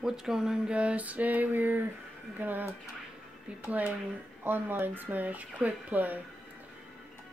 What's going on guys? Today we're gonna be playing online Smash Quick Play.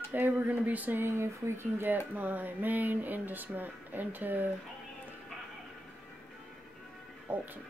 Today we're gonna be seeing if we can get my main into Smash into Ultimate,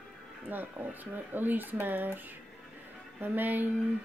not Ultimate, Elite Smash. My main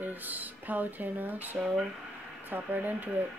is Palutena, so let's hop right into it.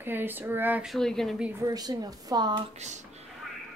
Okay, so we're actually gonna be versing a fox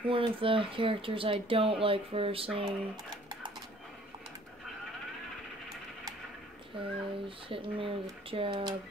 one of the characters I don't like versing. Okay, he's hitting me with a jab.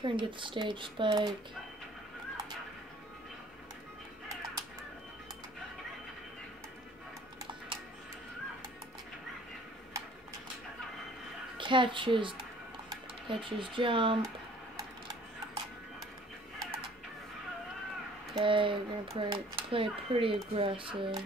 Try and get the stage spike. Catches, catches jump. Okay, we're gonna play, play pretty aggressive.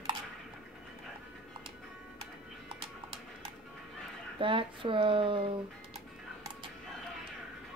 Back throw.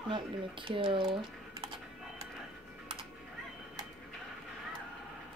Not gonna kill.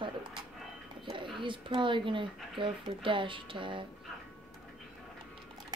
Okay, he's probably gonna go for dash attack.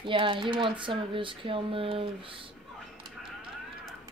Yeah, he wants some of his kill moves.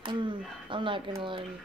I'm, I'm not gonna let him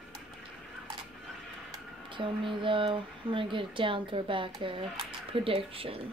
kill me though. I'm gonna get a down throw back air. Prediction.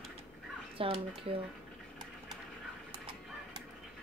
That's I'm gonna kill.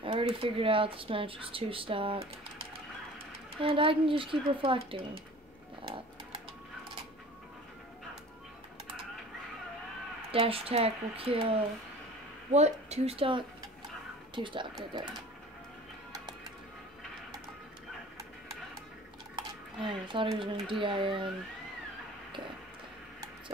I already figured out this match is two stock. And I can just keep reflecting that. Dash attack will kill. What? Two stock? Two stock, okay. I thought he was gonna DIN.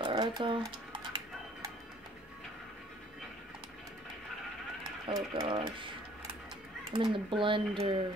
Alright though. Oh gosh. I'm in the blender.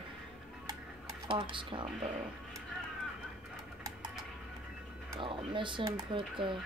Fox combo. Oh, miss the.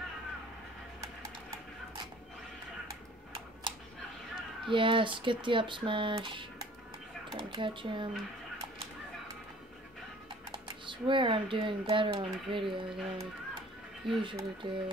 Yes, get the up smash. And catch him. Swear I'm doing better on video than I usually do.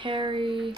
Parry.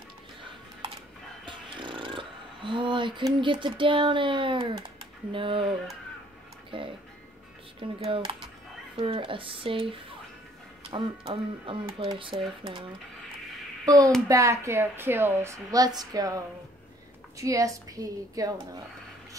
Oh, I couldn't get the down air. No. Okay. Just gonna go for a safe. I'm I'm I'm gonna play safe now. Boom, back air kills. Let's go. GSP going up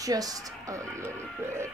just a little bit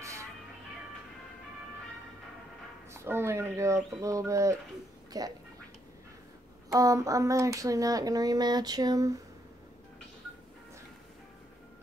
only gonna go up a little bit. Okay. Um, I'm actually not gonna rematch him.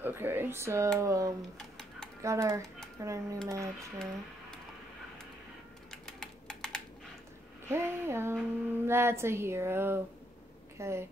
Okay, so, um, got our, got our new match now. Okay, um, that's a hero. Okay.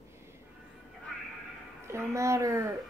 No matter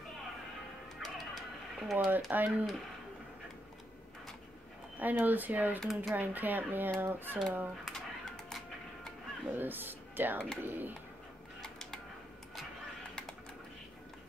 what, I I know this hero is going to try and camp me out, so let this down B.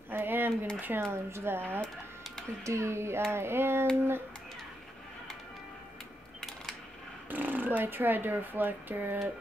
I am going to challenge that. D-I-N. I tried to reflector it.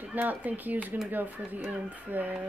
Did not think he was going to go for the oomph there.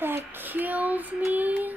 That kills me.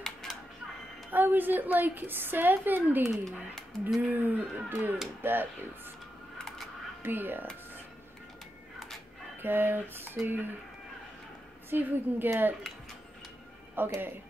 I was at like 70. Dude, dude, that is BS. Okay, let's see. See if we can get. Okay.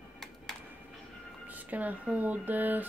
Just gonna hold this.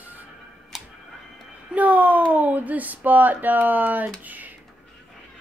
No! The spot dodge.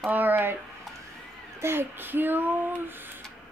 Alright. That kills.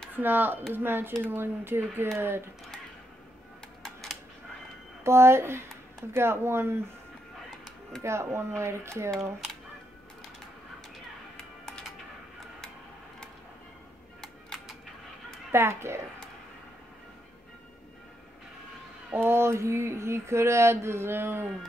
It's not, this match isn't looking too good. But I've got one I've got one way to kill. Back air. Oh, he he could have had the zoom.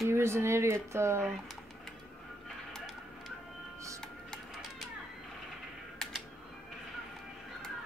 He was an idiot though.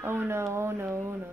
Oh no, oh no, oh no.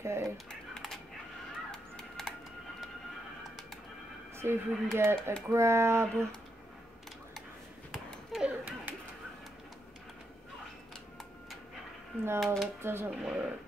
Okay. See if we can get a grab. No, that doesn't work.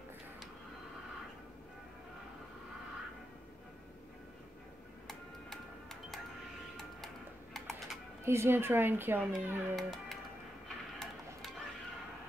He's gonna try and kill me here.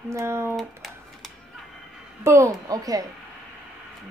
Nope. Boom. Okay.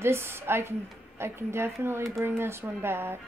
This I can I can definitely bring this one back.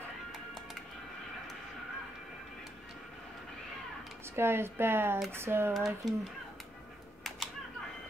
This guy is bad, so I can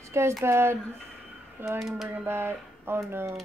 This guy's bad, so I can bring him back. Oh no.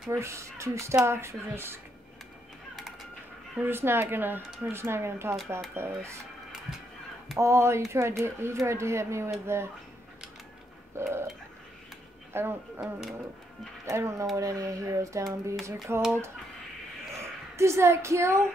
First two stocks are just we're just not gonna we're just not gonna talk about those. Oh, you tried to he tried to hit me with the the I don't I don't know I don't know what any of Heroes Down are called. Does that kill?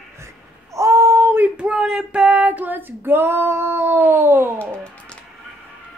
Oh, we brought it back. Let's go.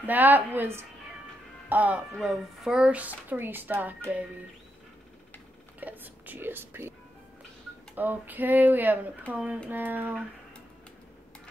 That was uh, a reverse three stock, baby. Get some GSP. Okay, we have an opponent now. Okay,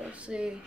let's see.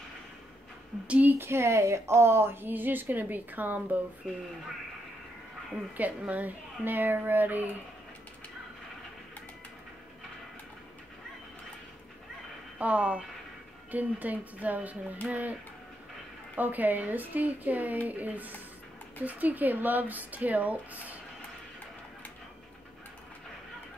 DK. Oh, he's just gonna be combo food. I'm getting my Nair ready. Oh, didn't think that that was gonna hit. Okay, this DK is, this DK loves tilts.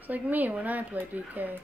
It's like me when I play DK.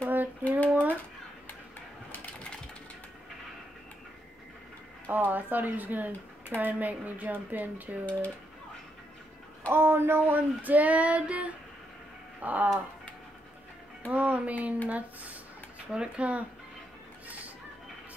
But, you know what? Oh, I thought he was gonna try and make me jump into it. Oh no, I'm dead! Ah. Well, I mean, that's, that's what it kind of... It's,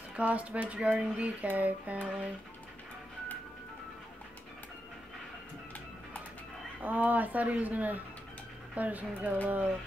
the cost of edge guarding DK, apparently. Oh, I thought he was gonna, thought he was gonna go low.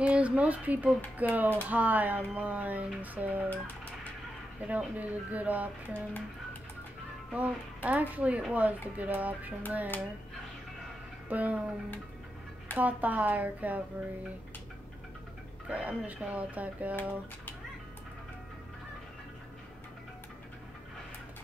Because most people go high on mine, so they don't do the good option. Well, actually it was the good option there. Boom. Caught the high recovery. Okay, I'm just gonna let that go.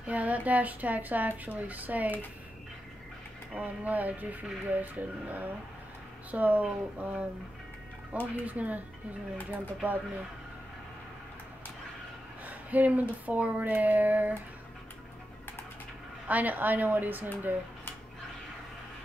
Yeah, that dash attack's actually safe on ledge if you guys didn't know. So, um, well, he's gonna, he's gonna jump above me. Hit him with the forward air. I know, I know what he's gonna do.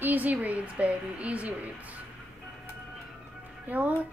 Easy reads, baby. Easy reads. You know what?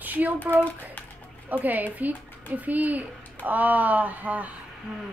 Shield broke. Okay, if he, if he, ah, uh, hmm.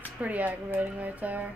It's pretty aggravating right there.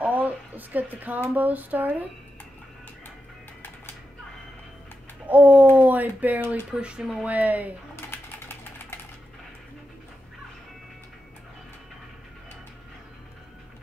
All, let's get the combos started. Oh, I barely pushed him away.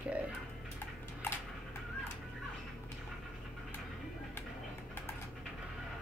Okay.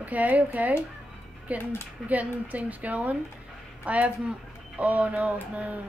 Okay, okay. Getting, getting things going. I have, oh no, no, no.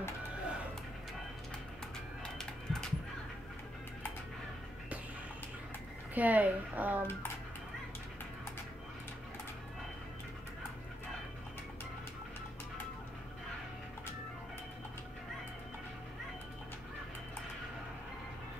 Okay, um...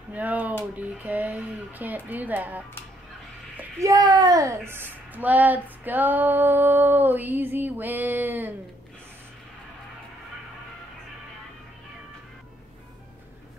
No, DK, you can't do that. Yes! Let's go! Easy wins.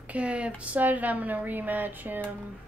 Okay, I've decided I'm gonna rematch him.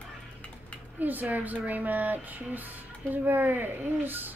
He deserves a rematch. He's he's a very he's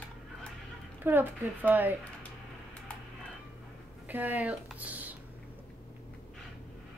put up a good fight. Okay, let's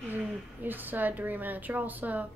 you decide to rematch also.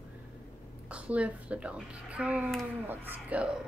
Cliff the Donkey Kong. Let's go.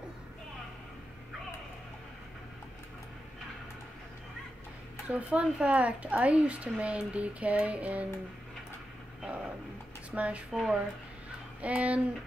So fun fact, I used to main DK in um, Smash 4 And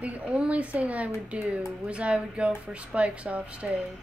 the only thing I would do was I would go for spikes off stage.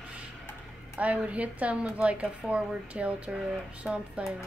I would hit them with like a forward tilter or something,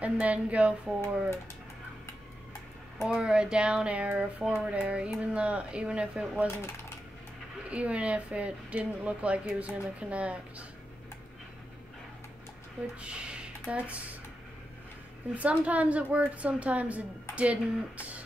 and then go for or a down air or forward air, even though even if it wasn't, even if it didn't look like it was gonna connect. Which that's, and sometimes it worked, sometimes it didn't.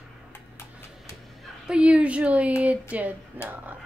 But usually it did not.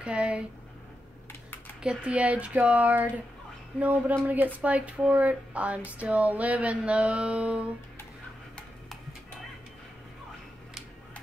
Okay. Get the edge guard. No, but I'm gonna get spiked for it. I'm still living though.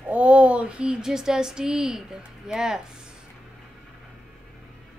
Oh, he just SD'd. Yes.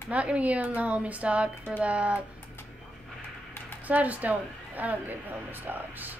Not gonna give him the homie stock for that. Cause I just don't, I don't give homie stocks.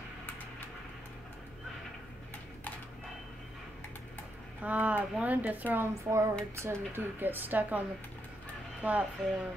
Ah, I wanted to throw him forward so that he'd get stuck on the platform.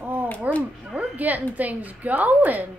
Oh, we're we're getting things going.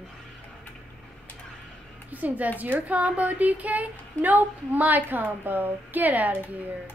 You think that's your combo, DK? Nope, my combo. Get out of here.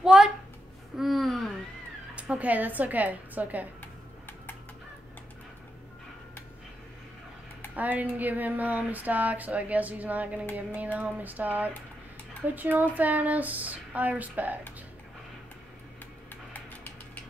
What? Hmm. Okay, that's okay. It's okay. I didn't give him the homie stock, so I guess he's not gonna give me the homie stock. But you know, fairness, I respect.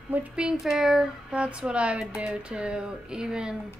Which, being fair, that's what I would do too. Even,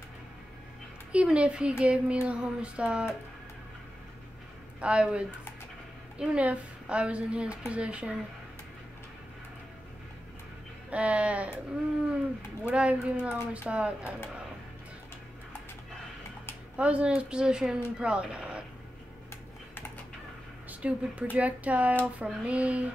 even if he gave me the homie stock, I would, even if I was in his position, uh, mm, would I have given the homie stock? I don't know. I was in his position, probably not. Stupid projectile from me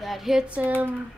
that hits him.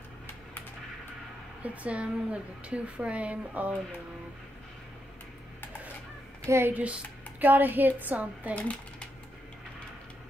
Hits him with a two frame. Oh no. Okay, just gotta hit something.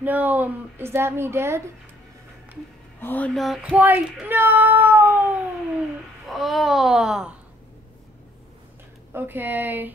No, um, is that me dead? Oh, not quite. No! Oh. Okay.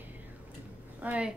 I,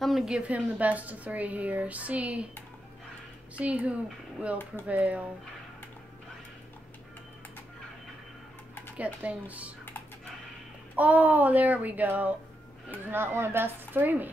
I'm gonna give him the best of three here. See, see who will prevail. get things. Oh, there we go. He's not one of best three me.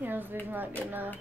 He knows he's not good enough.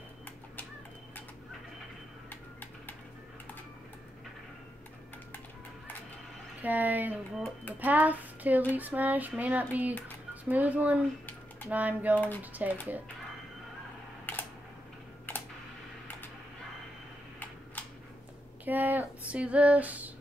Okay, the, the path to Elite Smash may not be smooth one, but I'm going to take it. Okay, let's see this.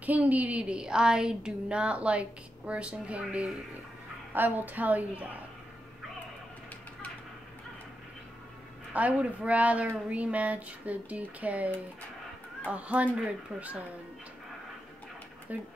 King DDD. I do not like versing King DDD. I will tell you that. I would have rather rematch the DK hundred percent.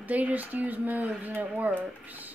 They just use moves and it works.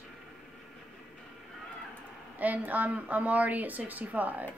And I'm I'm already at 65.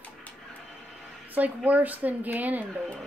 It's like worse than Ganondorf.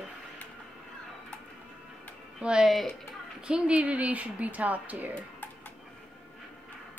Like King DDD should be top tier.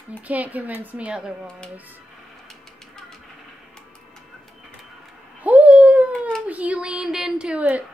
You can't convince me otherwise. Oh, he leaned into it.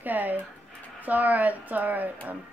Okay. It's alright, it's alright. Um,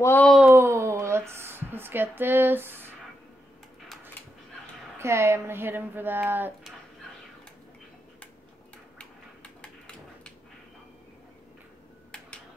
Whoa, let's let's get this. Okay, I'm gonna hit him for that.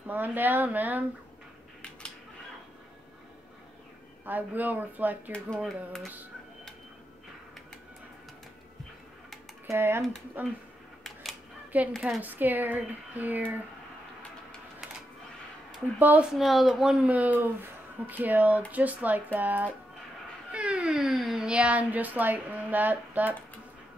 Come on down, man. I will reflect your Gordos. Okay, I'm I'm getting kind of scared here. We both know that one move will kill, just like that. Hmm, yeah, and just like that, that,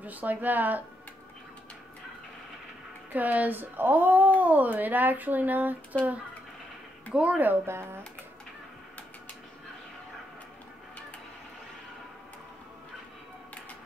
just like that. Because, oh, it actually knocked the Gordo back.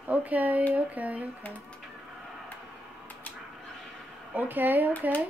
Okay, okay, okay. Okay, okay.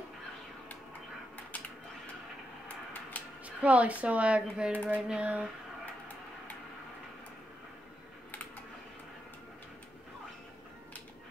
Probably so aggravated right now.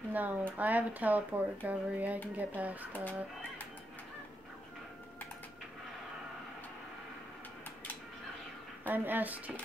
No, I have a teleport recovery. I can get past that. I'm S tier.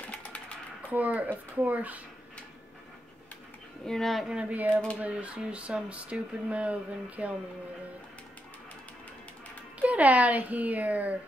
Of course, you're not gonna be able to just use some stupid move and kill me with it. Get out of here.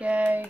Okay.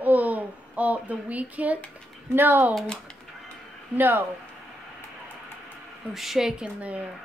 Oh, oh, the weak hit? No. No. I was shaking there.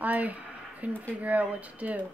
I couldn't figure out what to do.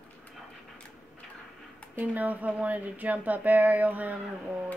Didn't know if I wanted to jump up aerial him or...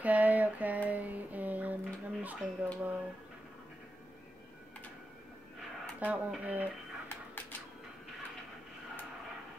Okay, okay, and I'm just gonna go low. That won't hit.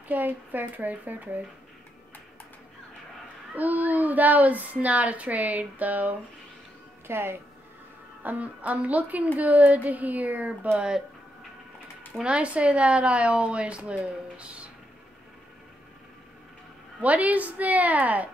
Okay, fair trade, fair trade. Ooh, that was not a trade though. Okay. I'm I'm looking good here, but when I say that I always lose. What is that?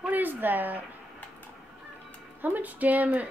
What is that? How much damage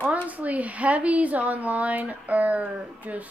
honestly, heavies online are just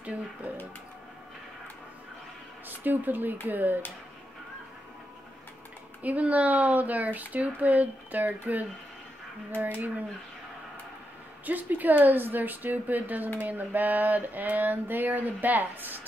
stupid. Stupidly good. Even though they're stupid, they're good. They're even. Just because they're stupid doesn't mean they're bad, and they are the best.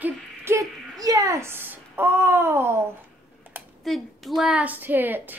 Get, get, yes! All! Oh, the last hit.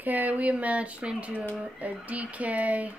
Okay, we matched into a DK.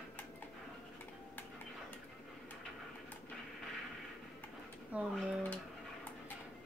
Oh no.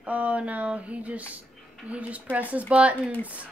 Oh no, he just he just presses buttons.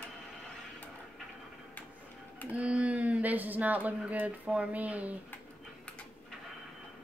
Mmm, this is not looking good for me.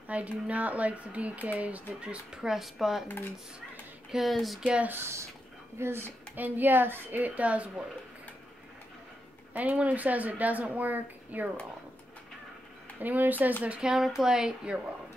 I do not like the DKs that just press buttons. Cause guess, because, and yes, it does work. Anyone who says it doesn't work, you're wrong. Anyone who says there's counterplay, you're wrong.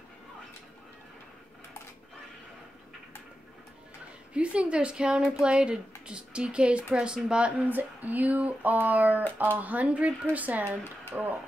If you think there's counterplay to just DKs pressing buttons, you are a hundred percent wrong.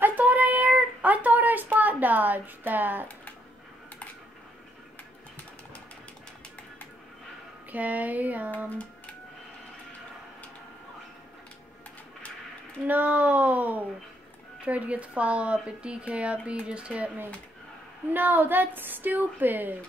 I thought I aired, I thought I spot dodged that. Okay, um... No! Tried to get the follow-up, but DK up B just hit me. No, that's stupid!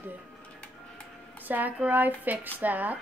Sakurai, fix that.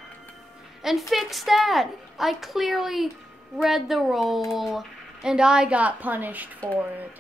And fix that! I clearly read the roll, and I got punished for it.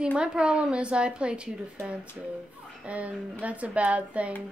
See, my problem is I play too defensive, and that's a bad thing.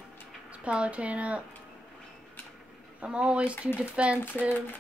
It's Palutena. I'm always too defensive.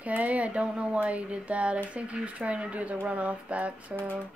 Okay, I don't know why he did that. I think he was trying to do the runoff back throw.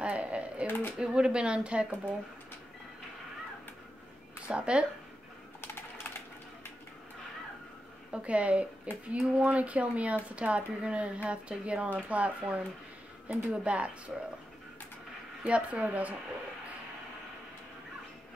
I, it, it would have been untechable. Stop it. Okay, if you want to kill me off the top, you're going to have to get on a platform and do a back throw. The up throw doesn't work.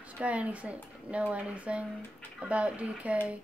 This guy anything know anything about DK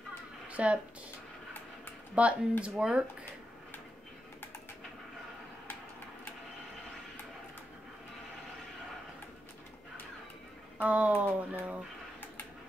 except buttons work. Oh no.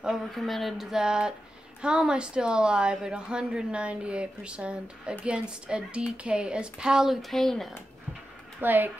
Overcommitted to that. How am I still alive at 198% against a DK as Palutena? Like,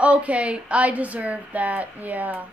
okay, I deserve that, yeah.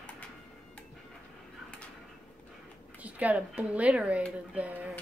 Just got obliterated there.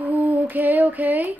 Okay, okay.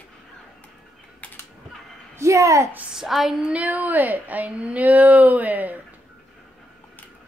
Yes, I knew it. I knew it.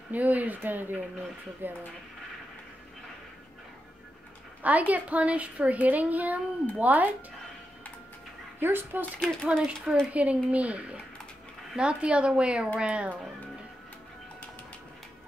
Knew he was gonna do a neutral get out. I get punished for hitting him? What? You're supposed to get punished for hitting me, not the other way around.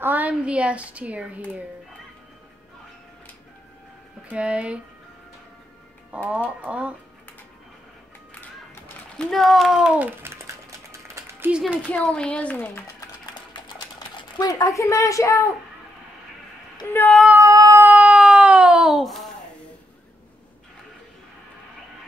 I'm the S tier here. Okay? Oh, oh. No! He's gonna kill me, isn't he? Wait, I can mash out! No!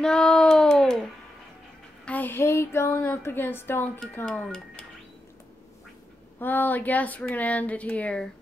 No! I hate going up against Donkey Kong. Well, I guess we're gonna end it here.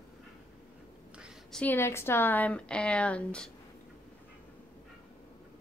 See you next time, and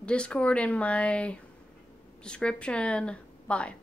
Discord in my description. Bye.